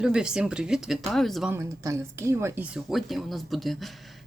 Любі, всім привіт! Вітаю! З вами Наталя з Києва. І сьогодні у нас буде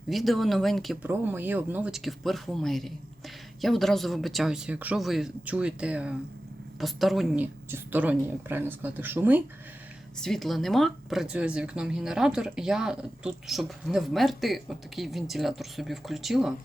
відео новеньке про мої обновочки в парфумерії. Я одразу вибачаюся, якщо ви чуєте посторонні чи сторонні, як правильно сказати, шуми. Світла нема, працює за вікном генератор. Я тут, щоб не вмерти, отакий вентилятор собі включила.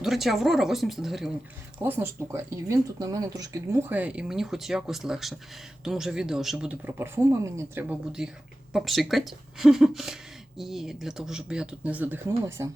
До речі, Аврора 80 гривень. Класна штука. І він тут на мене трошки дмухає, і мені хоч якось легше. Тому що відео ще буде про парфуми, мені треба буде їх попшикати. І для того, щоб я тут не задихнулася,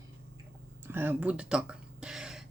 е, буде так.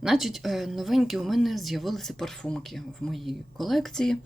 Значить, е, новенькі у мене з'явилися парфумки в моїй колекції.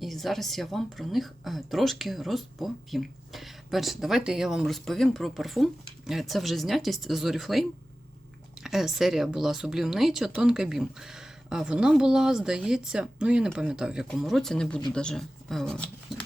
І зараз я вам про них е, трошки розповім. Перше, давайте я вам розповім про парфум. Це вже знятість з Oriflame. Е, Серія була Sublime Тонка. А Вона була, здається, ну я не пам'ятаю в якому році, не буду даже е,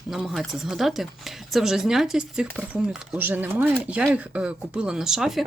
намагатися згадати. Це вже знятість цих парфумів вже немає. Я їх е, купила на шафі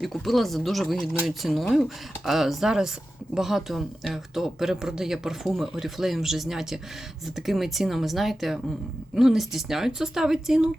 і купила за дуже вигідною ціною. Зараз багато хто перепродає парфуми Oriflame вже зняті за такими цінами, знаєте, ну не стісняються ставити ціну.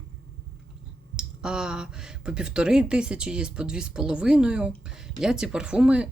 А по півтори тисячі є, по дві з половиною. Я ці парфуми е,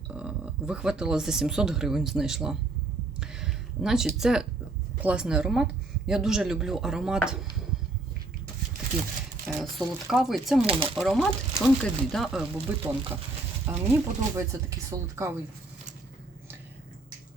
вихватила за 700 гривень, знайшла. Значить, це класний аромат. Я дуже люблю аромат такий е, солодкавий. Це моноаромат, тонка бі, да? е, боби тонка. Мені подобається такий солодкавий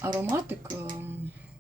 ароматик.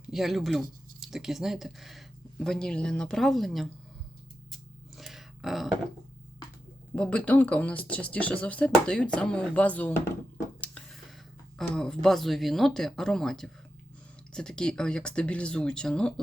Я люблю такі, знаєте, ванільне направлення. Е, Боби тонка у нас частіше за все додають саме в базу е, в базові ноти ароматів. Це такий е, як стабілізуюча ну,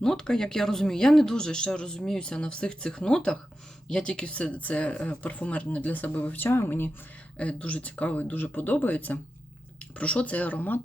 нотка, як я розумію. Я не дуже ще розуміюся на всіх цих нотах. Я тільки все це е, парфумерне для себе вивчаю. Мені е, дуже цікаво і дуже подобається. Про що цей аромат?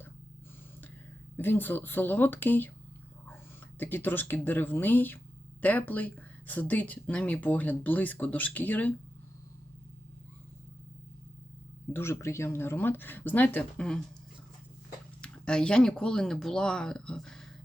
Він солодкий, такий трошки деревний, теплий, сидить, на мій погляд, близько до шкіри. Дуже приємний аромат. Знаєте, е, я ніколи не була е,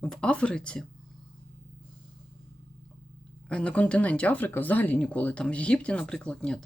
в Африці. Е, На континенті Африка взагалі ніколи. Там в Єгипті, наприклад, ні.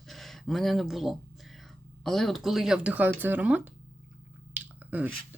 Мене не було. Але от коли я вдихаю цей аромат,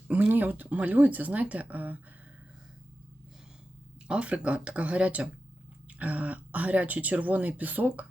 мені от малюється, знаєте, Африка така гаряча, гарячий червоний пісок,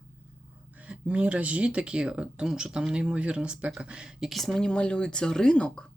міражі такі, е, тому що там неймовірна спека. Якийсь мені малюється ринок,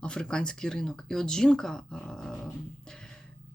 африканський ринок. І от жінка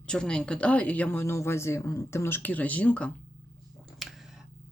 чорненька, да, я маю на увазі темношкіра жінка.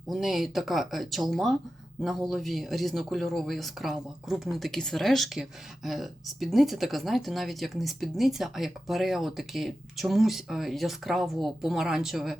У неї така е, чалма на голові різнокольорова яскрава, крупні такі сережки. Е, Спідниця така, знаєте, навіть як не спідниця, а як парео таке чомусь яскраво помаранчеве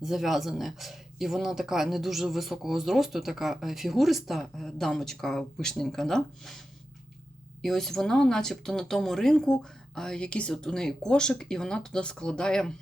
зав'язане. І вона така не дуже високого зросту, така е, фігуриста е, дамочка пишненька. Да? І ось вона, начебто, на тому ринку, якийсь от у неї кошик, і вона туди складає,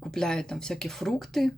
купляє там всякі фрукти.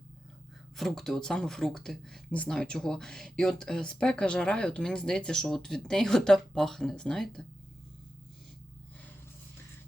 Фрукти, от саме фрукти, не знаю чого. І от е, спека, жара, і от мені здається, що от від неї отак пахне, знаєте?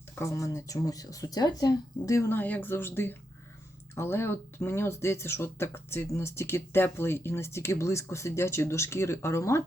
Така у мене чомусь асоціація дивна, як завжди. Але от мені от здається, що от так цей настільки теплий і настільки близько сидячий до шкіри аромат,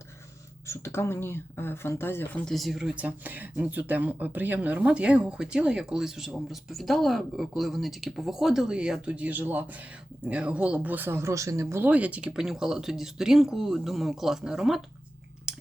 що така мені е, фантазія фантазірується на цю тему. Е, Приємний аромат. Я його хотіла, я колись вже вам розповідала, е, коли вони тільки повиходили. Я тоді жила гола боса, грошей не було. Я тільки понюхала тоді сторінку, думаю, класний аромат.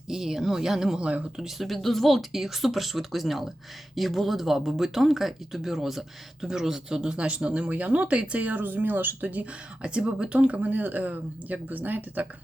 І ну, я не могла його тоді собі дозволити, і їх супер швидко зняли. Їх було два: боби тонка і тубіроза. Тубіроза це однозначно не моя нота, і це я розуміла, що тоді. А ці боби тонка мене, е, як знаєте, так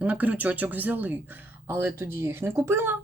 на крючочок взяли. Але тоді їх не купила,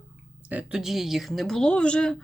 е, тоді їх не було вже.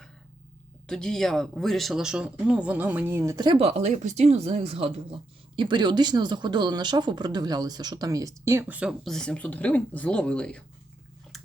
Тоді я вирішила, що ну, воно мені не треба, але я постійно за них згадувала. І періодично заходила на шафу, продивлялася, що там є. І все, за 700 гривень зловила їх.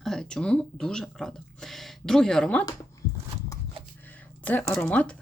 Е, Чому дуже рада. Другий аромат це аромат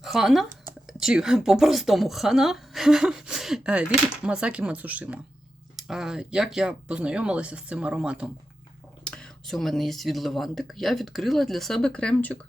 хана, чи по-простому хана е, від Масакі Мацушима. Е, Як я познайомилася з цим ароматом? Ось у мене є відливантик. Я відкрила для себе кремчик.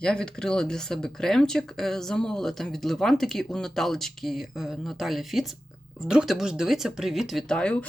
Я відкрила для себе кремчик, замовила там відливантики у Наталочки е, Наталя Фіц вдруг ти будеш дивитися, привіт, вітаю.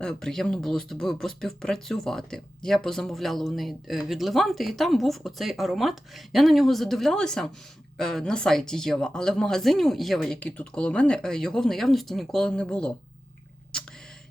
Е, Приємно було з тобою поспівпрацювати. Я позамовляла у неї е, від Леванти, і там був оцей аромат. Я на нього задивлялася е, на сайті Єва, але в магазині Єва, який тут коло мене, його в наявності ніколи не було.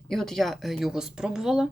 І от я його спробувала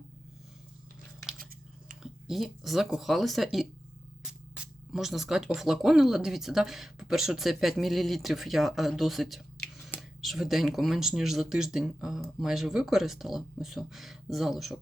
і закохалася, і, можна сказати, офлаконила. Дивіться, да? по-перше, це 5 мл я досить швиденько, менш ніж за тиждень е, майже використала. Ось залишок.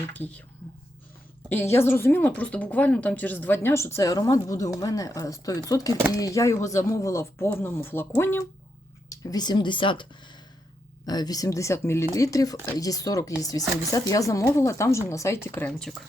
Який. І я зрозуміла просто буквально там через два дня, що цей аромат буде у мене е, 100%. І я його замовила в повному флаконі 80 е, 80 мл, є 40, є 80. Я замовила там же на сайті кремчик.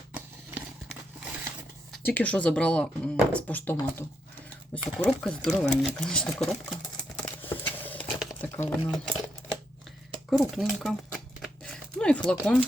Тільки що забрала з поштомату. Ось коробка здоровенна, звісно, коробка. Така вона крупненька. Ну і флакон.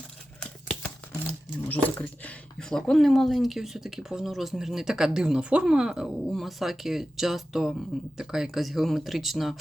Не можу закрити. І флакон не маленький, ось такий повнорозмірний. Така дивна форма у масаки, часто така якась геометрична,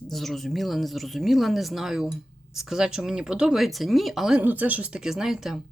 зрозуміла, незрозуміла, не знаю. Сказати, що мені подобається, ні, але ну, це щось таке, знаєте,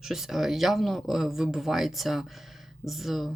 щось е, явно е, вибивається з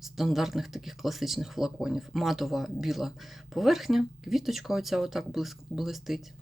стандартних таких класичних флаконів. Матова біла поверхня, квіточка оця отак блистить.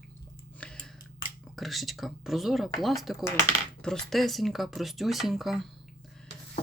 Кришечка прозора, пластикова, простесенька, простюсінька.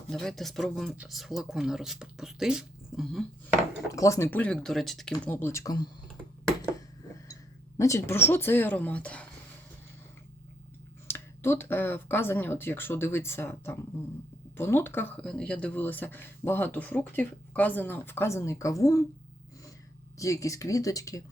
Давайте спробуємо з флакона розпустити. Угу. Класний пульвік, до речі, таким облачком. Значить, про що цей аромат? Тут е, вказані, от якщо дивитися там по нотках, я дивилася, багато фруктів, вказано, вказаний кавун, ті якісь квіточки.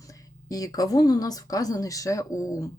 І кавун у нас вказаний ще у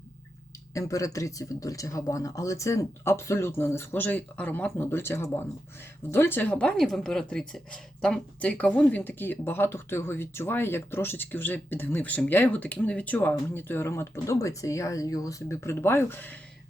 імператриці від Дольче Габана, але це абсолютно не схожий аромат на Дольче Габану. В Дольче Габані в імператриці там цей кавун, він такий, багато хто його відчуває, як трошечки вже підгнившим. Я його таким не відчуваю. Мені той аромат подобається, я його собі придбаю,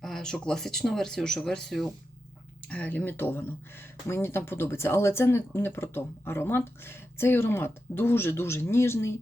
е, що класичну версію, що версію е, лімітовану. Мені там подобається. Але це не, не про то аромат. Цей аромат дуже-дуже ніжний,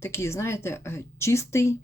такий, знаєте, е, чистий.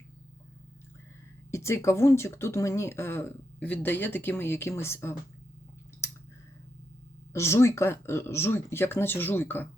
І цей кавунчик тут мені е, віддає такими якимись е, жуйка, жуй, як наче жуйка.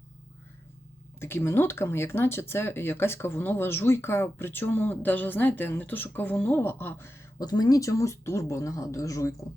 Такими нотками, як наче це якась кавунова жуйка. Причому, навіть, знаєте, не то, що кавунова, а от мені чомусь турбо нагадує жуйку.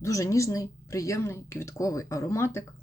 Дуже ніжний, приємний, квітковий ароматик.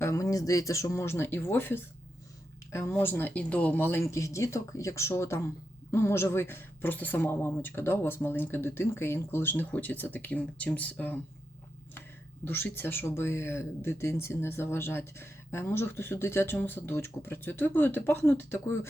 Е, Мені здається, що можна і в офіс, е, можна і до маленьких діток, якщо там, ну, може, ви просто сама мамочка, да, у вас маленька дитинка, і інколи ж не хочеться таким чимось е, душитися, щоб дитинці не заважати. Може, хтось у дитячому садочку працює, то ви будете пахнути такою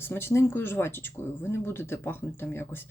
смачненькою жвачечкою. Ви не будете пахнути там якось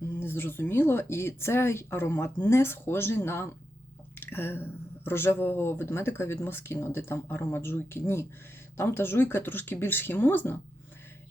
незрозуміло. І цей аромат не схожий на рожевого ведмедика від Москіно, де там аромат жуйки. Ні. Там та жуйка трошки більш хімозна,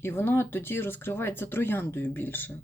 і вона тоді розкривається трояндою більше.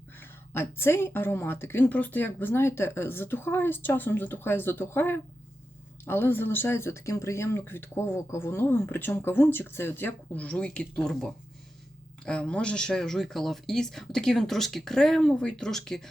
А цей ароматик, він просто, як ви знаєте, е, затухає з часом, затухає, затухає, але залишається таким приємно квітково-кавуновим. Причому кавунчик це от як у жуйки турбо. Е, Може, ще жуйка Love Is. Отакий він трошки кремовий, трошки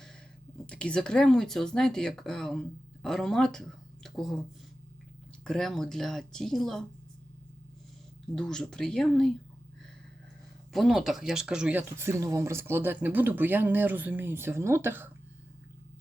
такий закремується. От знаєте, як е, аромат такого крему для тіла. Дуже приємний. По нотах, я ж кажу, я тут сильно вам розкладати не буду, бо я не розуміюся в нотах.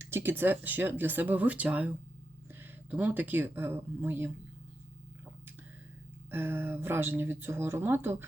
Тільки це ще для себе вивчаю. Тому такі е, мої е, враження від цього аромату.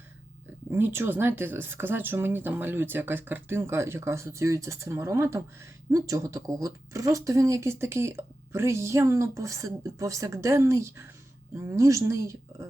Нічого, знаєте, сказати, що мені там малюється якась картинка, яка асоціюється з цим ароматом, нічого такого. От просто він якийсь такий приємно повсякденний, ніжний. е,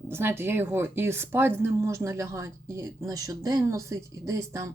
Знаєте, я його і спать з ним можна лягати, і на щодень носити, і десь там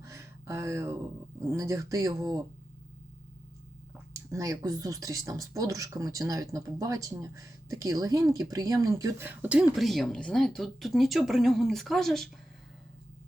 е, надягти його на якусь зустріч там з подружками чи навіть на побачення. Такий легенький, приємненький. От, от він приємний, знаєте, тут, тут нічого про нього не скажеш.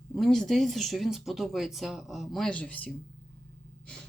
Мені здається, що він сподобається майже всім.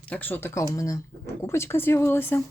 Так що така у мене купочка з'явилася.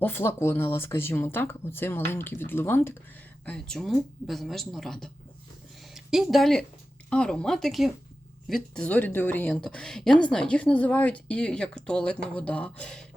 Офлаконила, скажімо так, оцей маленький відливантик. Е, Чому безмежно рада. І далі ароматики від Тезорі де Орієнто. Я не знаю, їх називають і як туалетна вода,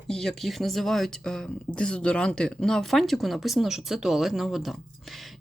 і як їх називають е, дезодоранти. На фантику написано, що це туалетна вода.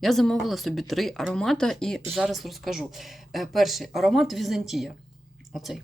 Я замовила собі три аромати і зараз розкажу. Е, перший аромат Візантія. Оцей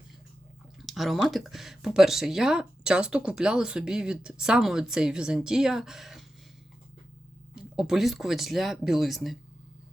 ароматик. По-перше, я часто купляла собі від самої цієї Візантія ополіскувач для білизни.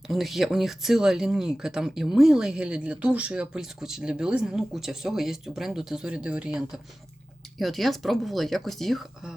У них є у них ціла лінійка, там і мила, і гелі для душу, і ополіскувачі для білизни. Ну, куча всього є у бренду Тезорі де Орієнта. І от я спробувала якось їх е,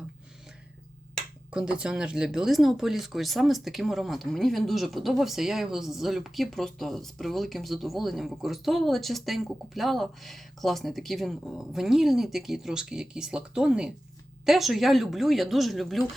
кондиціонер для білизни ополіскувач саме з таким ароматом. Мені він дуже подобався. Я його залюбки просто з превеликим задоволенням використовувала частенько, купляла. Класний такий він ванільний, такий трошки якийсь лактонний. Те, що я люблю, я дуже люблю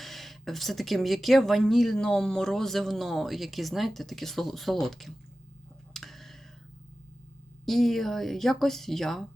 все таке м'яке, ванільно, морозивно, які, знаєте, такі солодкі. І е, якось я,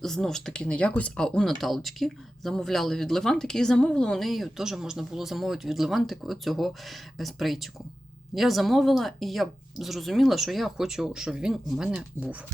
знову ж таки, не якось, а у Наталочки замовляла від Левантики і замовила у неї теж можна було замовити від Левантики цього е, спрейчику. Я замовила, і я зрозуміла, що я хочу, щоб він у мене був.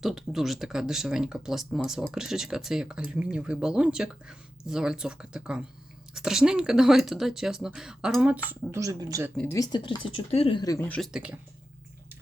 Тут дуже така дешевенька пластмасова кришечка, це як алюмінієвий балончик. Завальцовка така страшненька, давайте, да, чесно. Аромат дуже бюджетний. 234 гривні, щось таке.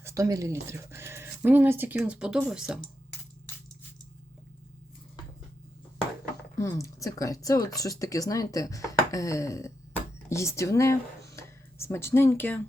100 мл. Мені настільки він сподобався. Це кайф. Це от щось таке, знаєте, е, їстівне, смачненьке,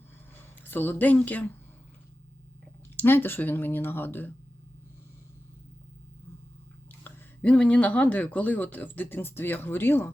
солоденьке. Знаєте, що він мені нагадує? Він мені нагадує, коли от в дитинстві я хворіла,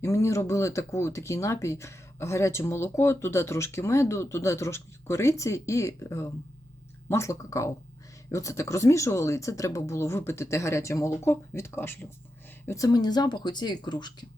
і мені робили таку, такий напій, гаряче молоко, туди трошки меду, туди трошки кориці і е, масло какао. І оце так розмішували, і це треба було випити те гаряче молоко від кашлю. І оце мені запах цієї кружки.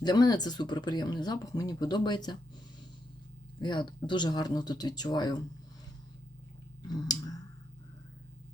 Для мене це суперприємний запах, мені подобається. Я дуже гарно тут відчуваю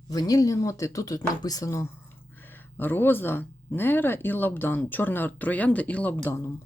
ванільні ноти. Тут, тут написано роза, нера і лабдан. Чорна троянда і лабданом.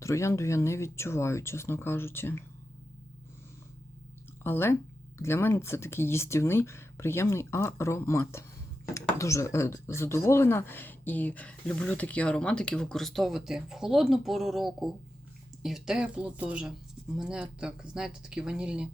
Троянду я не відчуваю, чесно кажучи. Але для мене це такий їстівний, приємний аромат. Дуже е, задоволена і люблю такі ароматики використовувати в холодну пору року і в теплу теж. Мене так, знаєте, такі ванільні,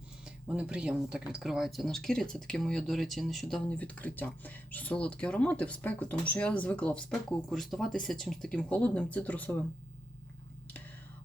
вони приємно так відкриваються на шкірі. Це таке моє, до речі, нещодавне відкриття. Що солодкі аромати в спеку, тому що я звикла в спеку користуватися чимось таким холодним, цитрусовим.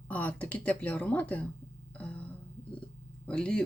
А такі теплі аромати е,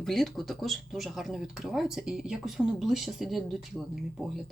влітку також дуже гарно відкриваються і якось вони ближче сидять до тіла, на мій погляд.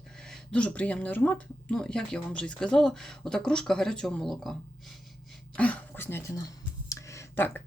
Дуже приємний аромат. Ну, як я вам вже і сказала, ота кружка гарячого молока. А, вкуснятина. Так,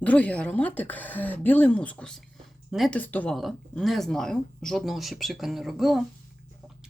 другий ароматик е, білий мускус. Не тестувала, не знаю, жодного ще пшика не робила.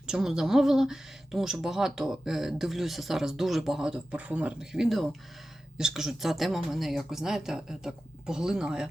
Чому замовила? Тому що багато е, дивлюся зараз дуже багато в парфумерних відео. Я ж кажу, ця тема мене якось, знаєте, е, так поглинає.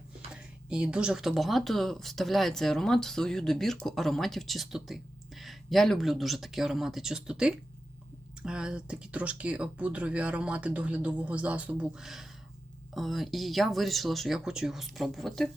І дуже хто багато вставляє цей аромат в свою добірку ароматів чистоти. Я люблю дуже такі аромати чистоти, е, такі трошки пудрові аромати доглядового засобу. Е, І я вирішила, що я хочу його спробувати.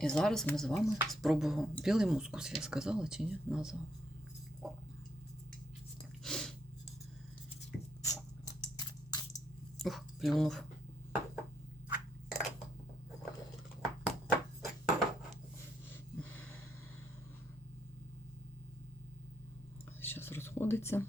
І зараз ми з вами спробуємо білий мускус, я сказала чи ні? Назва. Ух, плюнув. Зараз розходиться.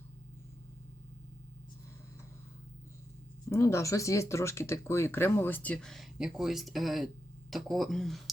Ну да, щось є трошки такої кремовості, якоїсь е, такої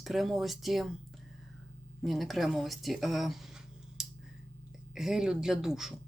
кремовості. Ні, не кремовості, е, гелю для душу.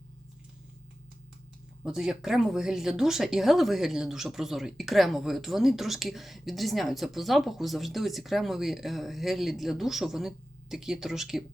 От як кремовий гель для душа і гелевий гель для душа прозорий, і кремовий. От вони трошки відрізняються по запаху. Завжди оці кремові е, гелі для душу, вони такі трошки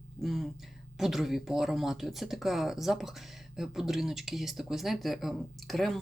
пудрові по аромату. Це така запах е, пудриночки є такий, знаєте, е, крем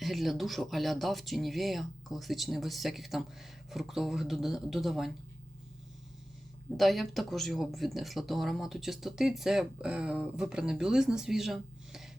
гель для душу а-ля Дав чи Нівея, класичний, без всяких там фруктових дода- додавань. Да, я б також його б віднесла до аромату чистоти. Це е, випрана білизна свіжа,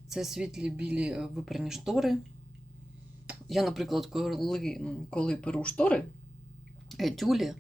це світлі білі е, випрані штори. Я, наприклад, коли, коли перу штори, е, тюлі, е,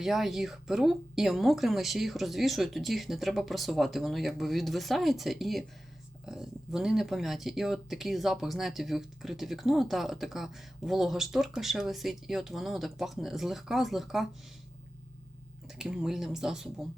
я їх перу і мокрими ще їх розвішую, тоді їх не треба просувати. Воно якби відвисається і е, вони не пом'яті. І от такий запах, знаєте, відкрите вікно, та така волога шторка ще висить, і от воно так пахне злегка, злегка таким мильним засобом.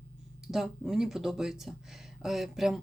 Да, мені подобається. Е, Прям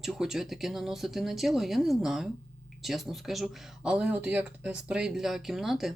чи хочу я таке наносити на тіло, я не знаю, чесно скажу. Але от як е, спрей для кімнати,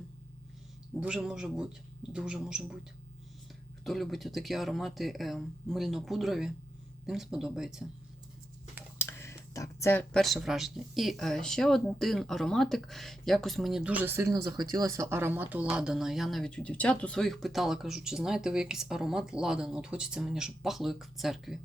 дуже може бути. Дуже може бути. Хто любить такі аромати е, мильно-пудрові, тим сподобається. Так, це перше враження. І е, ще один ароматик. Якось мені дуже сильно захотілося аромату ладана. Я навіть у дівчат у своїх питала, кажу, чи знаєте ви якийсь аромат ладана? От хочеться мені, щоб пахло як в церкві.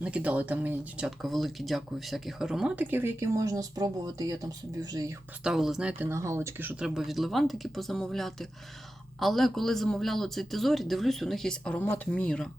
Накидали там мені дівчатка велике дякую всяких ароматиків, які можна спробувати. Я там собі вже їх поставила, знаєте, на галочки, що треба від левантики позамовляти. Але коли замовляла цей тезорі, дивлюсь, у них є аромат міра.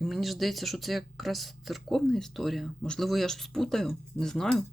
І мені здається, що це якраз церковна історія. Можливо, я щось путаю, не знаю.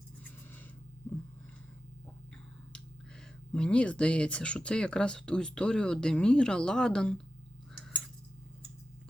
Мені здається, що це якраз ту історію, де Міра, Ладан.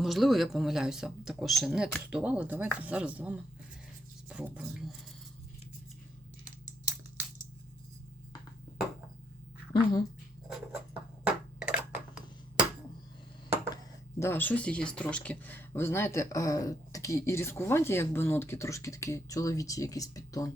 Можливо, я помиляюся. Також ще не тестувала. Давайте зараз з вами спробуємо. Угу. Да, щось є трошки. Ви знаєте, е, такі і різкуваті, якби нотки, трошки такі чоловічі якийсь підтон.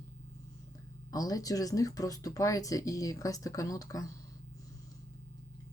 Але через них проступається і якась така нотка.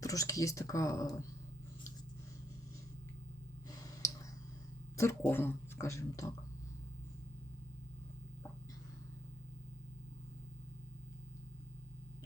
Трошки є така церковна, скажімо так.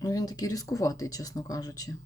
Ну, він такий різкуватий, чесно кажучи.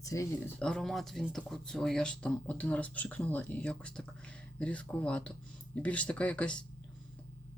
Цей аромат, він таку цього, я ж там один раз пшикнула і якось так різкувато. Більш така якась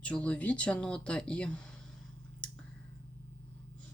чоловіча нота і.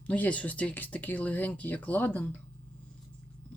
Ну, є щось якийсь такий легенький, як ладан.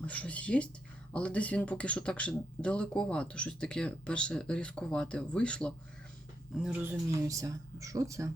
Щось є, але десь він поки що так ще далековато. Щось таке перше різкувате вийшло. Не розуміюся, що це.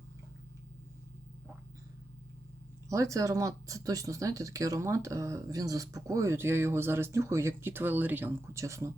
Але цей аромат, це точно, знаєте, такий аромат, е, він заспокоює. Я його зараз нюхаю, як кіт валер'янку, чесно.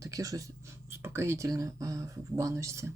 Таке щось успокоїтельне е, в баночці.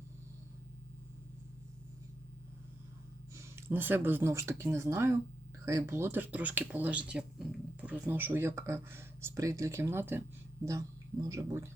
На себе знову ж таки не знаю. Хай блотер трошки полежить, я м, порозношу як е, спрей для кімнати. Да, може бути.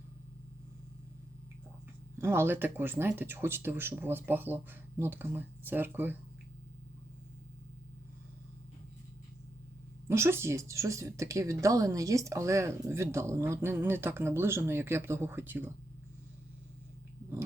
Ну, але також, знаєте, чи хочете ви, щоб у вас пахло нотками церкви. Ну, щось є, щось таке віддалене є, але віддалено. От не, не так наближено, як я б того хотіла.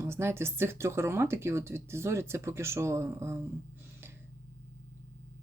Знаєте, з цих трьох ароматиків от від Тізорі це поки що ем,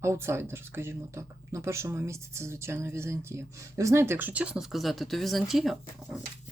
аутсайдер, скажімо так. На першому місці це, звичайно, Візантія. І ви знаєте, якщо чесно сказати, то Візантія,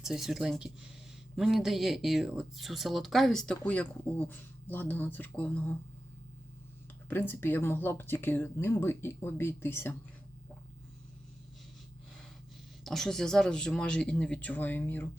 цей світленький, мені дає і цю солодкавість, таку, як у Ладана церковного. В принципі, я могла б тільки ним би і обійтися. А щось я зараз вже майже і не відчуваю міру.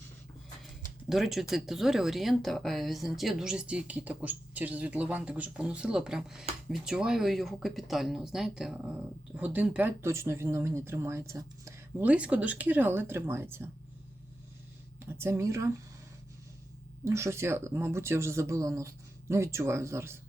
До речі, цей Тезорі Орієнта е, Візантія дуже стійкий. Також через відливантик вже поносила. Прям відчуваю його капітально. Знаєте, е, годин 5 точно він на мені тримається. Близько до шкіри, але тримається. А ця міра. Ну, щось я, мабуть, я вже забила нос. Не відчуваю зараз.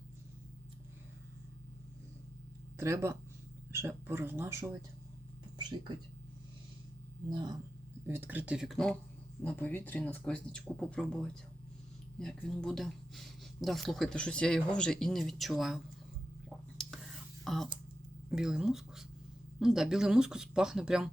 Треба ще порознашувати, попшикати на відкрите вікно, на повітрі, на сквознячку попробувати, як він буде. Да, слухайте, щось я його вже і не відчуваю. А білий мускус? Ну да, білий мускус пахне прям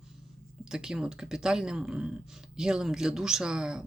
таким от капітальним гелем для душа,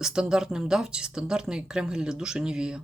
стандартним дав чи стандартний крем-гель для душа Нівія,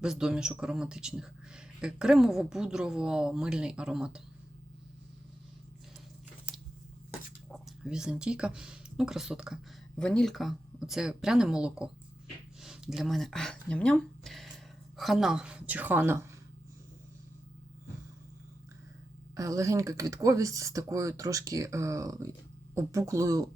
без домішок ароматичних. Е, Кремово-пудрово-мильний аромат. Візантійка. Ну, красотка. Ванілька. Оце пряне молоко. Для мене ням-ням. Хана чи хана. Е, Легенька квітковість з такою трошки е, опуклою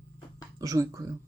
жуйкою.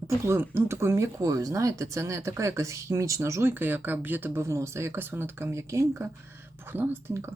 Опуклою, ну такою м'якою, знаєте, це не така якась хімічна жуйка, яка б'є тебе в нос, а якась вона така м'якенька, пухнастенька.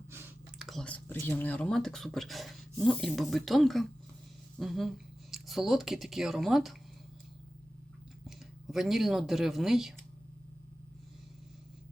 Клас, приємний ароматик, супер. Ну і бобитонка. Угу. Солодкий такий аромат. Ванільно-деревний.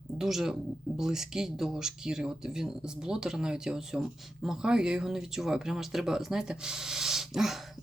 Дуже близький до шкіри. От він з блотера навіть я ось махаю, я його не відчуваю. Прямо ж треба, знаєте,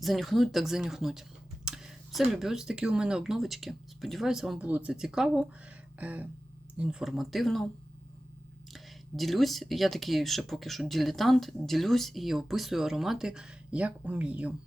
занюхнуть, так занюхнуть. Все, любі, ось такі у мене обновочки. Сподіваюся, вам було це цікаво, е, інформативно. Ділюсь, я такий ще поки що дилетант, ділюсь і описую аромати, як умію.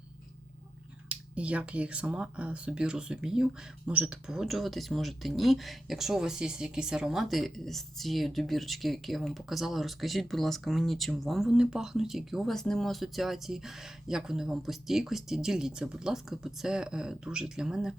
І як я їх сама е, собі розумію. Можете погоджуватись, можете ні. Якщо у вас є якісь аромати з цієї добірочки, які я вам показала, розкажіть, будь ласка, мені, чим вам вони пахнуть, які у вас з асоціації, як вони вам по стійкості. Діліться, будь ласка, бо це е, дуже для мене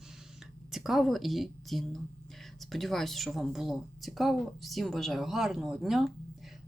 цікаво і цінно. Сподіваюся, що вам було цікаво. Всім бажаю гарного дня.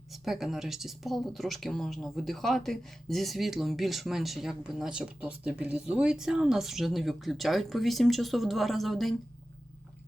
Спека нарешті спала, трошки можна видихати. Зі світлом більш-менш якби начебто стабілізується. Нас вже не виключають по 8 часов два рази в день,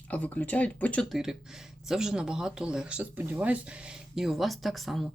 а виключають по 4. Це вже набагато легше. Сподіваюсь, і у вас так само.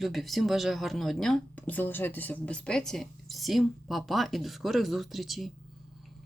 Любі, всім бажаю гарного дня. Залишайтеся в безпеці. Всім па-па і до скорих зустрічей!